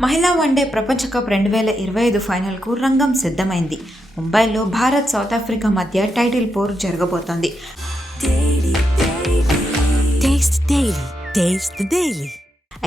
మహిళా వన్డే ప్రపంచ కప్ రెండు వేల ఇరవై ఐదు ఫైనల్కు రంగం సిద్ధమైంది. ముంబైలో భారత్ సౌత్ ఆఫ్రికా మధ్య టైటిల్ పోరు జరగబోతోంది.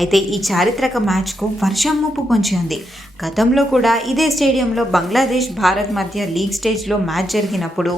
అయితే ఈ చారిత్రక మ్యాచ్కు వర్షం ముప్పు పొంచింది గతంలో కూడా ఇదే స్టేడియంలో బంగ్లాదేశ్ భారత్ మధ్య లీగ్ స్టేజ్లో మ్యాచ్ జరిగినప్పుడు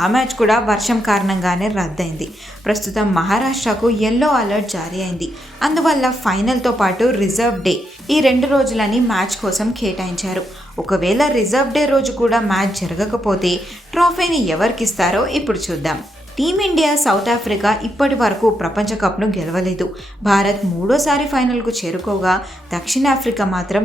ఆ మ్యాచ్ కూడా వర్షం కారణంగానే రద్దయింది. ప్రస్తుతం మహారాష్ట్రకు ఎల్లో అలర్ట్ జారీ అయింది. అందువల్ల ఫైనల్తో పాటు రిజర్వ్ డే ఈ రెండు రోజులని మ్యాచ్ కోసం కేటాయించారు. ఒకవేళ రిజర్వ్ డే రోజు కూడా మ్యాచ్ జరగకపోతే ట్రోఫీని ఎవరికిస్తారో ఇప్పుడు చూద్దాం. టీమిండియా సౌత్ ఆఫ్రికా ఇప్పటి వరకు ప్రపంచ కప్ను గెలవలేదు. భారత్ మూడోసారి ఫైనల్కు చేరుకోగా దక్షిణాఫ్రికా మాత్రం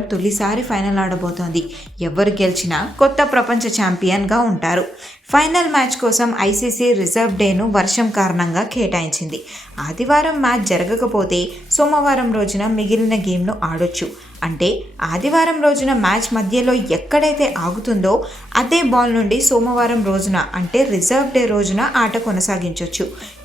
తొలిసారి ఫైనల్ ఆడబోతోంది. ఎవరు గెలిచినా కొత్త ప్రపంచ ఛాంపియన్గా ఉంటారు. ఫైనల్ మ్యాచ్ కోసం ఐసీసీ రిజర్వ్ డేను వర్షం కారణంగా కేటాయించింది. ఆదివారం మ్యాచ్ జరగకపోతే సోమవారం రోజున మిగిలిన గేమ్ను ఆడొచ్చు. అంటే ఆదివారం రోజున మ్యాచ్ మధ్యలో ఎక్కడైతే ఆగుతుందో అదే బాల్ నుండి సోమవారం రోజున అంటే రిజర్వ్ డే రోజున ఆట కొనసాగించవచ్చు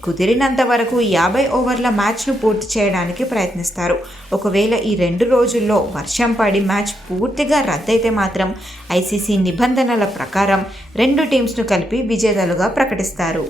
కుదిరినంత వరకు యాభై ఓవర్ల మ్యాచ్ను పూర్తి చేయడానికి ప్రయత్నిస్తారు. ఒకవేళ ఈ రెండు రోజుల్లో వర్షం పడి మ్యాచ్ పూర్తిగా రద్దయితే మాత్రం ఐసీసీ నిబంధనల ప్రకారం రెండు టీమ్స్ను కలిపి విజేతలుగా ప్రకటిస్తారు.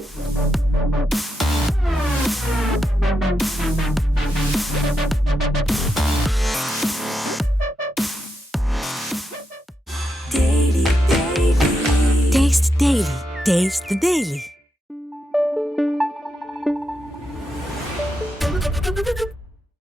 Taste the.